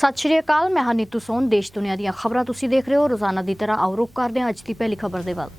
ਸਤਿ ਸ਼੍ਰੀ ਅਕਾਲ, ਮੈਂ ਹਾਂ ਨੀਤੂ ਸੋਨ। ਦੇਸ਼ ਦੁਨੀਆ ਦੀਆਂ ਖਬਰਾਂ ਤੁਸੀਂ ਦੇਖ ਰਹੇ ਹੋ। ਰੋਜ਼ਾਨਾ ਦੀ ਤਰ੍ਹਾਂ ਆਓ, ਰੁਕ ਕਰਦੇ ਹਾਂ ਅੱਜ ਦੀ ਪਹਿਲੀ ਖਬਰ ਦੇ ਵੱਲ।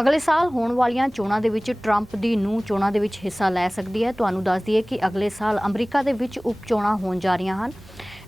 ਅਗਲੇ ਸਾਲ ਹੋਣ ਵਾਲੀਆਂ ਚੋਣਾਂ ਦੇ ਵਿੱਚ ਟਰੰਪ ਦੀ ਨੂੰ ਚੋਣਾਂ ਦੇ ਵਿੱਚ ਹਿੱਸਾ ਲੈ ਸਕਦੀ ਹੈ। ਤੁਹਾਨੂੰ ਦੱਸ ਦਈਏ ਕਿ ਅਗਲੇ ਸਾਲ ਅਮਰੀਕਾ ਦੇ ਵਿੱਚ ਉਪ ਚੋਣਾਂ ਹੋਣ ਜਾ ਰਹੀਆਂ ਹਨ।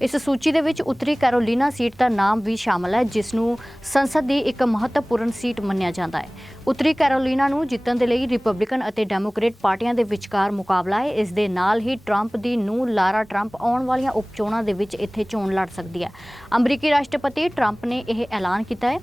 ਇਸ ਸੂਚੀ ਦੇ ਵਿੱਚ ਉੱਤਰੀ ਕੈਰੋਲੀਨਾ ਸੀਟ ਦਾ ਨਾਮ ਵੀ ਸ਼ਾਮਲ ਹੈ, ਜਿਸ ਨੂੰ ਸੰਸਦ ਦੀ ਇੱਕ ਮਹੱਤਵਪੂਰਨ ਸੀਟ ਮੰਨਿਆ ਜਾਂਦਾ ਹੈ। ਉੱਤਰੀ ਕੈਰੋਲੀਨਾ ਨੂੰ ਜਿੱਤਣ ਦੇ ਲਈ ਰਿਪਬਲਿਕਨ ਅਤੇ ਡੈਮੋਕ੍ਰੇਟ ਪਾਰਟੀਆਂ ਦੇ ਵਿਚਕਾਰ ਮੁਕਾਬਲਾ ਹੈ। ਇਸ ਦੇ ਨਾਲ ਹੀ ਟਰੰਪ ਦੀ ਨੂੰ ਲਾਰਾ ਟਰੰਪ ਆਉਣ ਵਾਲੀਆਂ ਉਪਚੋਣਾਂ ਦੇ ਵਿੱਚ ਇੱਥੇ ਚੋਣ ਲੜ ਸਕਦੀ ਹੈ। ਅਮਰੀਕੀ ਰਾਸ਼ਟਰਪਤੀ ਟਰੰਪ ਨੇ ਇਹ ਐਲਾਨ ਕੀਤਾ ਹੈ।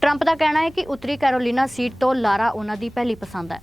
ਟਰੰਪ ਦਾ ਕਹਿਣਾ ਹੈ ਕਿ ਉੱਤਰੀ ਕੈਰੋਲੀਨਾ ਸੀਟ ਤੋਂ ਲਾਰਾ ਉਹਨਾਂ ਦੀ ਪਹਿਲੀ ਪਸੰਦ ਹੈ।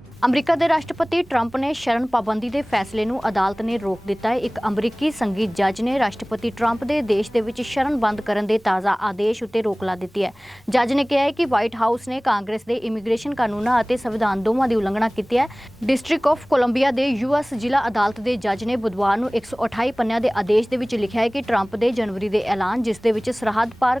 ਅਮਰੀਕਾ ਦੇ ਰਾਸ਼ਟਰਪਤੀ ਟਰੰਪ ਨੇ ਸ਼ਰਨ ਪਾਬੰਦੀ ਦੇ ਫੈਸਲੇ ਨੂੰ ਅਦਾਲਤ ਨੇ ਰੋਕ ਦਿੱਤਾ ਹੈ। ਇੱਕ ਅਮਰੀਕੀ ਸੰਗੀਤ ਜੱਜ ਨੇ ਰਾਸ਼ਟਰਪਤੀ ਟਰੰਪ ਦੇ ਦੇਸ਼ ਦੇ ਵਿੱਚ ਸ਼ਰਨ ਬੰਦ ਕਰਨ ਦੇ ਤਾਜ਼ਾ ਆਦੇਸ਼ ਉੱਤੇ ਰੋਕ ਲਾ ਦਿੱਤੀ ਹੈ। ਜੱਜ ਨੇ ਕਿਹਾ ਹੈ ਕਿ ਵਾਈਟ ਹਾਊਸ ਨੇ ਕਾਂਗਰਸ ਦੇ ਇਮੀਗ੍ਰੇਸ਼ਨ ਕਾਨੂੰਨਾਂ ਅਤੇ ਸੰਵਿਧਾਨ ਦੋਵਾਂ ਦੀ ਉਲੰਘਣਾ ਕੀਤੀ ਹੈ। ਡਿਸਟ੍ਰਿਕਟ ਆਫ ਕੋਲੰਬੀਆ ਦੇ ਯੂਐਸ ਜ਼ਿਲ੍ਹਾ ਅਦਾਲਤ ਦੇ ਜੱਜ ਨੇ ਬੁੱਧਵਾਰ ਨੂੰ 128 ਪੰਨਿਆਂ ਦੇ ਆਦੇਸ਼ ਦੇ ਵਿੱਚ ਲਿਖਿਆ ਹੈ ਕਿ ਟਰੰਪ ਦੇ ਜਨਵਰੀ ਦੇ ਐਲਾਨ, ਜਿਸ ਦੇ ਵਿੱਚ ਸਰਹੱਦ ਪਾਰ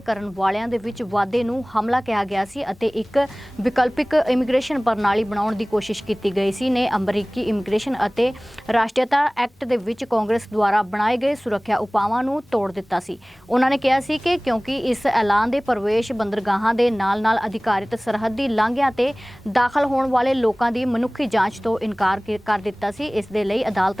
ਕਰਨ ਵਾਲਿਆਂ ਦੇ ਵਿੱਚ ਵਾਧੇ ਨੂੰ ਹਮਲਾ ਕਿਹਾ ਗਿਆ ਸੀ ਅਤੇ ਇੱਕ ਵਿਕਲਪਿਕ ਇਮੀਗ੍ਰੇਸ਼ਨ ਪ੍ਰਣਾਲੀ ਬਣਾਉਣ ਦੀ ਕੋਸ਼ਿਸ਼ ਕੀਤੀ ਗਈ ਸੀ ਨੇ ਅਮਰੀਕੀ ਇਮੀਗ੍ਰੇਸ਼ਨ ਅਤੇ ਰਾਸ਼ਟਰੀਅਤਾ ਐਕਟ ਦੇ ਵਿੱਚ ਕਾਂਗਰਸ ਦੁਆਰਾ ਬਣਾਏ ਗਏ ਸੁਰੱਖਿਆ ਉਪਾਵਾਂ ਨੂੰ ਤੋੜ ਦਿੱਤਾ ਸੀ। ਉਹਨਾਂ ਨੇ ਕਿਹਾ ਸੀ ਕਿ ਕਿਉਂਕਿ ਇਸ ਐਲਾਨ ਦੇ ਪ੍ਰਵੇਸ਼ ਬੰਦਰਗਾਹਾਂ ਦੇ ਨਾਲ-ਨਾਲ ਅਧਿਕਾਰਿਤ ਸਰਹੱਦੀ ਲਾਂਘਿਆਂ ਤੇ ਦਾਖਲ ਹੋਣ ਵਾਲੇ ਲੋਕਾਂ ਦੀ ਮਨੁੱਖੀ ਜਾਂਚ ਤੋਂ ਇਨਕਾਰ ਕਰ ਦਿੱਤਾ ਸੀ। ਇਸ ਦੇ ਲਈ ਅਦਾਲਤ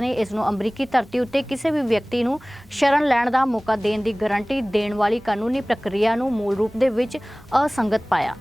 ਨੇ ਇਸ ਨੂੰ ਅਮਰੀਕੀ ਧਰਤੀ ਉੱਤੇ ਕਿਸੇ ਵੀ ਵਿਅਕਤੀ ਨੂੰ ਸ਼ਰਨ ਲੈਣ ਦਾ ਮੌਕਾ ਦੇਣ ਦੀ ਗਾਰੰਟੀ ਦੇਣ ਵਾਲੀ ਕਾਨੂੰਨੀ ਪ੍ਰਕਿਰਿਆ ਨੂੰ ਮੂਲ ਰੂਪ ਦੇ ਵਿੱਚ ਅਸੰਗਤ ਪਾਇਆ।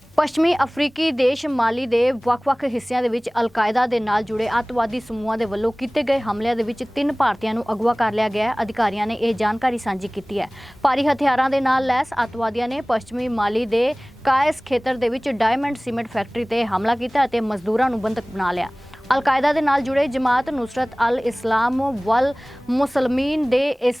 ਪੱਛਮੀ ਅਫਰੀਕੀ ਦੇਸ਼ ਮਾਲੀ ਦੇ ਵੱਖ-ਵੱਖ ਹਿੱਸਿਆਂ ਦੇ ਵਿੱਚ ਅਲ-ਕਾਇਦਾ ਦੇ ਨਾਲ ਜੁੜੇ ਅੱਤਵਾਦੀ ਸਮੂਹਾਂ ਦੇ ਵੱਲੋਂ ਕੀਤੇ ਗਏ ਹਮਲਿਆਂ ਦੇ ਵਿੱਚ ਤਿੰਨ ਭਾਰਤੀਆਂ ਨੂੰ ਅਗਵਾ ਕਰ ਲਿਆ ਗਿਆ ਹੈ। ਅਧਿਕਾਰੀਆਂ ਨੇ ਇਹ ਜਾਣਕਾਰੀ ਸਾਂਝੀ ਕੀਤੀ ਹੈ। ਭਾਰੀ ਹਥਿਆਰਾਂ ਦੇ ਨਾਲ ਲੈਸ ਅੱਤਵਾਦੀਆਂ ਨੇ ਪੱਛਮੀ ਮਾਲੀ ਦੇ ਕਾਇਸ ਖੇਤਰ ਦੇ ਵਿੱਚ ਡਾਇਮੰਡ ਸੀਮੈਂਟ ਫੈਕਟਰੀ ਤੇ ਹਮਲਾ ਕੀਤਾ ਅਤੇ ਮਜ਼ਦੂਰਾਂ ਨੂੰ ਬੰਦਕ ਬਣਾ ਲਿਆ। ਅਲ-ਕਾਇਦਾ ਦੇ ਨਾਲ ਜੁੜੇ ਜਮਾਤ ਨੁਸਰਤ ਅਲ ਇਸਲਾਮ ਵਲ ਮੁਸਲਮੀਨ ਦੇ ਇਸ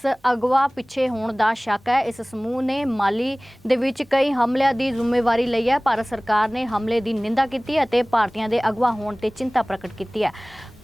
ਅਗਵਾ ਪਿੱਛੇ ਹੋਣ ਦਾ ਸ਼ੱਕ ਹੈ। ਇਸ ਸਮੂਹ ਨੇ ਮਾਲੀ ਦੇ ਵਿੱਚ ਕਈ ਹਮਲਿਆਂ ਦੀ ਜ਼ਿੰਮੇਵਾਰੀ ਲਈ ਹੈ। ਭਾਰਤ ਸਰਕਾਰ ਨੇ ਹਮਲੇ ਦੀ ਨਿੰਦਾ ਕੀਤੀ ਅਤੇ ਭਾਰਤੀਆਂ ਦੇ ਅਗਵਾ ਹੋਣ ਤੇ ਚਿੰਤਾ ਪ੍ਰਗਟ ਕੀਤੀ ਹੈ।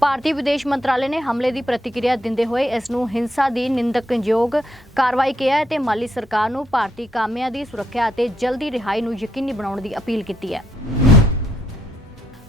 ਭਾਰਤੀ ਵਿਦੇਸ਼ ਮੰਤਰਾਲੇ ਨੇ ਹਮਲੇ ਦੀ ਪ੍ਰਤੀਕਿਰਿਆ ਦਿੰਦੇ ਹੋਏ ਇਸ ਨੂੰ ਹਿੰਸਾ ਦੀ ਨਿੰਦਕਯੋਗ ਕਾਰਵਾਈ ਕਿਹਾ ਹੈ ਤੇ ਮਾਲੀ ਸਰਕਾਰ ਨੂੰ ਭਾਰਤੀ ਕਾਮਿਆਂ ਦੀ ਸੁਰੱਖਿਆ ਅਤੇ ਜਲਦੀ ਰਿਹਾਈ ਨੂੰ ਯਕੀਨੀ ਬਣਾਉਣ ਦੀ ਅਪੀਲ ਕੀਤੀ ਹੈ।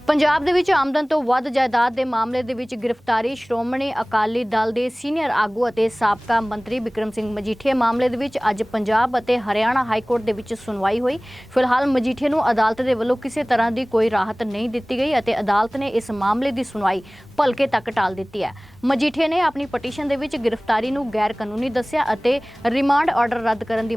ਪੰਜਾਬ ਦੇ ਵਿੱਚ ਆਮਦਨ ਤੋਂ ਵੱਧ ਜਾਇਦਾਦ ਦੇ ਮਾਮਲੇ ਦੇ ਵਿੱਚ ਗ੍ਰਿਫਤਾਰੀ, ਸ਼੍ਰੋਮਣੀ ਅਕਾਲੀ ਦਲ ਦੇ ਸੀਨੀਅਰ ਆਗੂ ਅਤੇ ਸਾਬਕਾ ਮੰਤਰੀ ਬਿਕਰਮ ਸਿੰਘ ਮਜੀਠੀਆ ਮਾਮਲੇ ਦੇ ਵਿੱਚ ਅੱਜ ਪੰਜਾਬ ਅਤੇ ਹਰਿਆਣਾ ਹਾਈ ਕੋਰਟ ਦੇ ਵਿੱਚ ਸੁਣਵਾਈ ਹੋਈ। ਫਿਲਹਾਲ ਮਜੀਠੀਆ ਨੂੰ ਅਦਾਲਤ ਦੇ ਵੱਲੋਂ ਕਿਸੇ ਤਰ੍ਹਾਂ ਦੀ ਕੋਈ ਰਾਹਤ ਨਹੀਂ ਦਿੱਤੀ ਗਈ ਅਤੇ ਅਦਾਲਤ ਨੇ ਇਸ ਮਾਮਲੇ ਦੀ ਸੁਣਵਾਈ ਭਲਕੇ ਤੱਕ ਟਾਲ ਦਿੱਤੀ ਹੈ। ਮਜੀਠੀਆ ਨੇ ਆਪਣੀ ਪਟੀਸ਼ਨ ਦੇ ਵਿੱਚ ਗ੍ਰਿਫਤਾਰੀ ਨੂੰ ਗੈਰ ਕਾਨੂੰਨੀ ਦੱਸਿਆ ਅਤੇ ਰਿਮਾਂਡ ਆਰਡਰ ਰੱਦ ਕਰਨ ਦੀ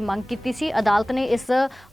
ਮੰਗ ਕੀਤੀ ਸੀ। ਅਦਾਲਤ ਨੇ ਇਸ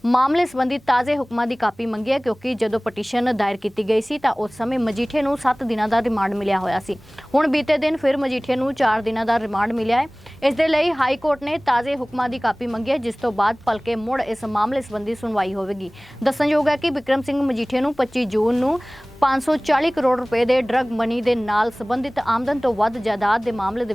ਮਾਮਲੇ ਸੰਬੰਧੀ ਤਾਜ਼ੇ ਹੁਕਮਾਂ ਦੀ ਕਾਪੀ ਮੰਗੀ ਹੈ ਕਿਉਂਕਿ ਜਦੋਂ ਪਟੀਸ਼ਨ ਦਾਇਰ ਕੀਤੀ ਗਈ ਸੀ ਤਾਂ ਉਸ ਸਮੇਂ ਮਜੀਠੀਆ ਨੂੰ 7 ਦਿਨਾਂ ਦਾ ਰਿਮਾਂਡ ਮਿਲਿਆ ਹੋਇਆ ਸੀ। ਹੁਣ ਬੀਤੇ ਦਿਨ ਫਿਰ ਮਜੀਠੀਆ ਨੂੰ 4 ਦਿਨਾਂ ਦਾ ਰਿਮਾਂਡ ਮਿਲਿਆ ਹੈ। ਇਸ ਦੇ ਲਈ ਹਾਈ ਕੋਰਟ ਨੇ ਤਾਜ਼ੇ ਹੁਕਮਾਂ ਦੀ ਕਾਪੀ ਮੰਗੀ ਹੈ, ਜਿਸ ਤੋਂ ਬਾਅਦ ਭਲਕੇ ਮੁੜ ਇਸ ਮਾਮਲੇ ਸੰਬੰਧੀ ਸੁਣਵਾਈ ਹੋਵੇਗੀ। ਦੱਸਣਯੋਗ ਹੈ ਕਿ ਵਿਕਰਮ ਸਿੰਘ ਮਜੀਠੇ ਨੂੰ 25 ਜੂਨ ਨੂੰ 540 ਕਰੋੜ ਰੁਪਏ ਦੇ ਡਰੱਗ ਮਨੀ ਦੇ ਨਾਲ ਸੰਬੰਧਿਤ ਆਮਦਨ ਤੋਂ ਵੱਧ ਜਾਇਦਾਦ ਦੇ ਮਾਮਲੇ ਦੇ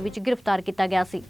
ਵਿੱਚ ਗ੍ਰਿਫਤਾਰ ਕੀਤਾ ਗਿਆ ਸੀ।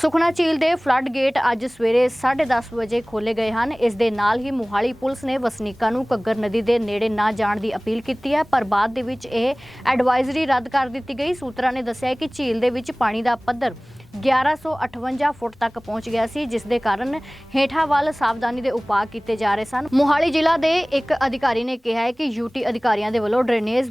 ਸੁਖਨਾ ਝੀਲ ਦੇ ਫਲੱਡ ਗੇਟ ਅੱਜ ਸਵੇਰੇ 10:30 ਵਜੇ ਖੋਲੇ ਗਏ ਹਨ। ਇਸ ਦੇ ਨਾਲ ਹੀ ਮੁਹਾਲੀ ਪੁਲਿਸ ਨੇ ਵਸਨੀਕਾਂ ਨੂੰ ਘੱਗਰ ਨਦੀ ਦੇ ਨੇੜੇ ਨਾ ਜਾਣ ਦੀ ਅਪੀਲ ਕੀਤੀ ਹੈ, ਪਰ ਬਾਅਦ ਦੇ ਵਿੱਚ ਇਹ ਐਡਵਾਈਜ਼ਰੀ ਰੱਦ ਕਰ ਦਿੱਤੀ ਗਈ। ਸੂਤਰਾਂ ਨੇ ਦੱਸਿਆ ਕਿ ਝੀਲ ਦੇ ਵਿੱਚ ਪਾਣੀ ਦਾ ਪੱਧਰ 1158 ਫੁੱਟ ਤੱਕ ਪਹੁੰਚ ਗਿਆ ਸੀ, ਜਿਸ ਦੇ ਕਾਰਨ ਹੇਠਾਂ ਵੱਲ ਸਾਵਧਾਨੀ ਦੇ ਉਪਾਅ ਕੀਤੇ ਜਾ ਰਹੇ ਸਨ। ਮੋਹਾਲੀ ਜ਼ਿਲ੍ਹਾ ਦੇ ਇੱਕ ਅਧਿਕਾਰੀ ਨੇ ਕਿਹਾ ਹੈ ਕਿ ਯੂਟੀ ਅਧਿਕਾਰੀਆਂ ਦੇ ਵੱਲੋਂ ਡਰੇਨੇਜ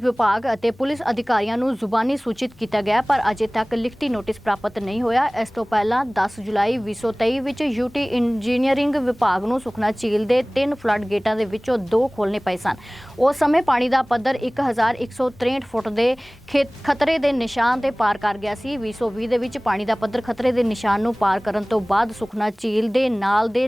ਵਿਭਾਗ ਅਤੇ ਪੁਲਿਸ ਅਧਿਕਾਰੀਆਂ ਨੂੰ ਜ਼ੁਬਾਨੀ ਸੂਚਿਤ ਕੀਤਾ ਗਿਆ, ਪਰ ਅਜੇ ਤੱਕ ਲਿਖਤੀ ਨੋਟਿਸ ਪ੍ਰਾਪਤ ਨਹੀਂ ਹੋਇਆ। ਇਸ ਤੋਂ ਪਹਿਲਾਂ 10 ਜੁਲਾਈ 2023 ਵਿੱਚ ਯੂਟੀ ਇੰਜੀਨੀਅਰਿੰਗ ਵਿਭਾਗ ਨੂੰ ਸੁਖਨਾ ਝੀਲ ਦੇ ਤਿੰਨ ਫਲੱਡ ਗੇਟਾਂ ਦੇ ਵਿੱਚੋਂ ਦੋ ਖੋਲਣੇ ਪਏ ਸਨ। ਉਸ ਸਮੇਂ ਪਾਣੀ ਦਾ ਪੱਧਰ 1163 ਫੁੱਟ ਦੇ ਖੇ- ਖਤਰੇ ਦੇ ਨਿਸ਼ਾਨ ਤੇ ਪਾਰ ਕਰ ਗਿਆ ਸੀ। 2020 ਦੇ ਵਿੱਚ ਪਾਣੀ ਦਾ ਪੱਧਰ ਖਤਰੇ ਦੇ ਨਿਸ਼ਾਨ ਨੂੰ ਪਾਰ ਕਰਨ ਤੋਂ ਬਾਅਦ ਸੁਖਨਾ ਝੀਲ ਦੇ ਨਾਲ ਦੇ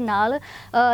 ਨਾਲ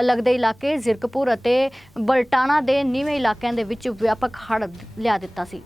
ਲੱਗਦੇ ਇਲਾਕੇ ਜ਼ਿਰਕਪੁਰ ਅਤੇ ਬਲਟਾਣਾ ਦੇ ਨੀਵੇਂ ਇਲਾਕਿਆਂ ਦੇ ਵਿੱਚ ਵਿਆਪਕ ਹੜ੍ਹ ਲਿਆ ਦਿੱਤਾ ਸੀ।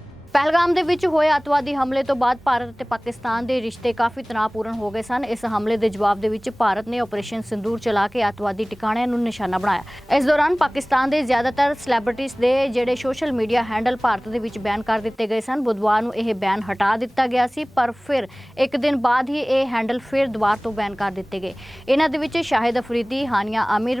ਪਹਿਲਗਾਮ ਦੇ ਵਿੱਚ ਹੋਏ ਅਤਵਾਦੀ ਹਮਲੇ ਤੋਂ ਬਾਅਦ ਭਾਰਤ ਅਤੇ ਪਾਕਿਸਤਾਨ ਦੇ ਰਿਸ਼ਤੇ ਕਾਫੀ ਤਣਾਅਪੂਰਨ ਹੋ ਗਏ ਸਨ। ਇਸ ਹਮਲੇ ਦੇ ਜਵਾਬ ਦੇ ਵਿੱਚ ਭਾਰਤ ਨੇ ਆਪਰੇਸ਼ਨ ਸਿੰਦੂਰ ਚਲਾ ਕੇ ਅਤਵਾਦੀ ਟਿਕਾਣਿਆਂ ਨੂੰ ਨਿਸ਼ਾਨਾ ਬਣਾਇਆ। ਇਸ ਦੌਰਾਨ ਪਾਕਿਸਤਾਨ ਦੇ ਜ਼ਿਆਦਾਤਰ ਸੈਲੀਬ੍ਰਿਟੀਜ਼ ਦੇ ਜਿਹੜੇ ਸੋਸ਼ਲ ਮੀਡੀਆ ਹੈਂਡਲ ਭਾਰਤ ਦੇ ਵਿੱਚ ਬੈਨ ਕਰ ਦਿੱਤੇ ਗਏ ਸਨ। ਬੁੱਧਵਾਰ ਨੂੰ ਇਹ ਬੈਨ ਹਟਾ ਦਿੱਤਾ ਗਿਆ ਸੀ, ਪਰ ਫਿਰ ਇੱਕ ਦਿਨ ਬਾਅਦ ਹੀ ਇਹ ਹੈਂਡਲ ਫਿਰ ਦੁਬਾਰਾ ਤੋਂ ਬੈਨ ਕਰ ਦਿੱਤੇ ਗਏ। ਇਹਨਾਂ ਦੇ ਵਿੱਚ ਸ਼ਾਹਿਦ ਅਫਰੀਦੀ, ਹਾਨੀਆ ਆਮਿਰ,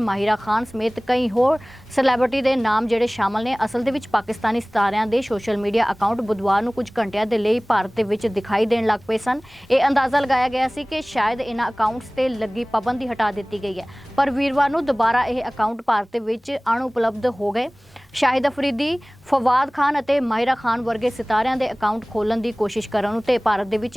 ਮਾਹਿਰਾ ਖਾਨ ਸਮੇਤ ਕਈ ਹੋਰ ਸੈਲੀਬ੍ਰਿਟੀ ਦੇ ਨਾਮ ਜਿਹੜੇ ਸ਼ਾਮਲ ਨੇ। ਅਸਲ ਦੇ ਵਿੱਚ ਪਾਕਿਸਤਾਨੀ ਸਿਤਾਰਿਆਂ ਦੇ ਸੋਸ਼ਲ ਮੀਡੀਆ ਅਕਾਊਂਟ ਬੁੱਧਵਾਰ ਨੂੰ ਕੁਝ ਘੰਟਿਆਂ ਦੇ ਲਈ ਭਾਰਤ ਦੇ ਵਿੱਚ ਦਿਖਾਈ ਦੇਣ ਲੱਗ ਪਏ ਸਨ। ਇਹ ਅੰਦਾਜ਼ਾ ਲਗਾਇਆ ਗਿਆ ਸੀ ਕਿ ਸ਼ਾਇਦ ਇਹਨਾਂ ਅਕਾਊਂਟਸ ਤੇ ਲੱਗੀ ਪਾਬੰਦੀ ਹਟਾ ਦਿੱਤੀ ਗਈ ਹੈ। ਪਰ ਵੀਰਵਾਰ ਨੂੰ ਦੁਬਾਰਾ ਇਹ ਅਕਾਊਂਟ ਭਾਰਤ ਦੇ ਵਿੱਚ ਅਣਉਪਲਬਧ ਹੋ ਗਏ। ਸ਼ਾਹਿਦ ਅਫਰੀਦੀ, ਫਵਾਦ ਖਾਨ ਅਤੇ ਮਾਹਿਰਾ ਖਾਨ ਵਰਗੇ ਸਿਤਾਰਿਆਂ ਦੇ ਅਕਾਊਂਟ ਖੋਲਣ ਦੀ ਕੋਸ਼ਿਸ਼ ਕਰਨ ਉਤੇ ਭਾਰਤ ਦੇ ਵਿੱਚ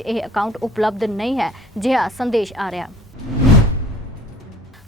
ਇਹ ਅਕਾਊਂਟ ਉਪਲਬਧ ਨਹੀਂ ਹੈ, ਜਿਹਾ ਸੰਦੇਸ਼ ਆ ਰਿਹਾ।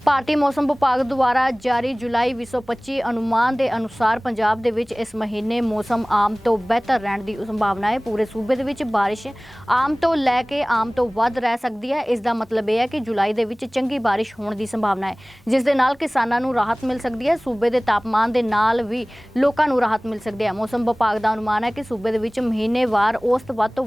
ਭਾਰਤੀ ਮੌਸਮ ਵਿਭਾਗ ਦੁਆਰਾ ਜਾਰੀ ਜੁਲਾਈ 2025 ਅਨੁਮਾਨ ਦੇ ਅਨੁਸਾਰ ਪੰਜਾਬ ਦੇ ਵਿੱਚ ਇਸ ਮਹੀਨੇ ਮੌਸਮ ਆਮ ਤੋਂ ਬਿਹਤਰ ਰਹਿਣ ਦੀ ਸੰਭਾਵਨਾ ਹੈ। ਪੂਰੇ ਸੂਬੇ ਦੇ ਵਿੱਚ ਬਾਰਿਸ਼ ਆਮ ਤੋਂ ਲੈ ਕੇ ਆਮ ਤੋਂ ਵੱਧ ਰਹਿ ਸਕਦੀ ਹੈ। ਇਸ ਦਾ ਮਤਲਬ ਇਹ ਹੈ ਕਿ ਜੁਲਾਈ ਦੇ ਵਿੱਚ ਚੰਗੀ ਬਾਰਿਸ਼ ਹੋਣ ਦੀ ਸੰਭਾਵਨਾ ਹੈ, ਜਿਸ ਦੇ ਨਾਲ ਕਿਸਾਨਾਂ ਨੂੰ ਰਾਹਤ ਮਿਲ ਸਕਦੀ ਹੈ। ਸੂਬੇ ਦੇ ਤਾਪਮਾਨ ਦੇ ਨਾਲ ਵੀ ਲੋਕਾਂ ਨੂੰ ਰਾਹਤ ਮਿਲ ਸਕਦੀ ਹੈ। ਮੌਸਮ ਵਿਭਾਗ ਦਾ ਅਨੁਮਾਨ ਹੈ ਕਿ ਸੂਬੇ ਦੇ ਵਿੱਚ ਮਹੀਨੇਵਾਰ ਔਸਤ ਵੱਧ ਤੋਂ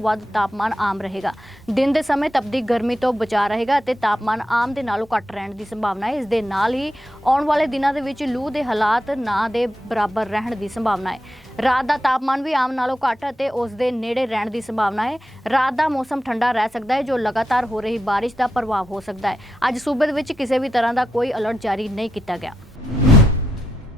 ਵੱਧ ਤਾਪਮਾਨ ਆਮ ਰਹੇਗਾ। ਦਿਨ ਦੇ ਸਮੇਂ ਤਪਦੀ ਗਰਮੀ ਤੋਂ ਬਚਾ ਰਹੇਗਾ ਅਤੇ ਤਾਪਮਾਨ ਆਮ ਦੇ ਨਾਲੋਂ ਘੱਟ ਰਹਿਣ ਦੀ ਸੰਭਾਵਨਾ ਹੈ। ਇਸ ਦੇ ਨਾਲ ਹੀ ਆਉਣ ਵਾਲੇ ਦਿਨਾਂ ਦੇ ਵਿੱਚ ਲੂ ਦੇ ਹਾਲਾਤ ਨਾ ਦੇ ਬਰਾਬਰ ਰਹਿਣ ਦੀ ਸੰਭਾਵਨਾ ਹੈ। ਰਾਤ ਦਾ ਤਾਪਮਾਨ ਵੀ ਆਮ ਨਾਲੋਂ ਘੱਟ ਅਤੇ ਉਸ ਦੇ ਨੇੜੇ ਰਹਿਣ ਦੀ ਸੰਭਾਵਨਾ ਹੈ। ਰਾਤ ਦਾ ਮੌਸਮ ਠੰਡਾ ਰਹਿ ਸਕਦਾ ਹੈ, ਜੋ ਲਗਾਤਾਰ ਹੋ ਰਹੀ ਬਾਰਿਸ਼ ਦਾ ਪ੍ਰਭਾਵ ਹੋ ਸਕਦਾ ਹੈ। ਅੱਜ ਸੂਬੇ ਦੇ ਵਿੱਚ ਕਿਸੇ ਵੀ ਤਰ੍ਹਾਂ ਦਾ ਕੋਈ ਅਲਰਟ ਜਾਰੀ ਨਹੀਂ ਕੀਤਾ ਗਿਆ।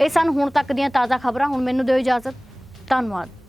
ਇਹ ਸਨ ਹੁਣ ਤੱਕ ਦੀਆਂ ਤਾਜ਼ਾ ਖਬਰਾਂ। ਹੁਣ ਮੈਨੂੰ ਦਿਓ ਇਜਾਜ਼ਤ। ਧੰਨਵਾਦ।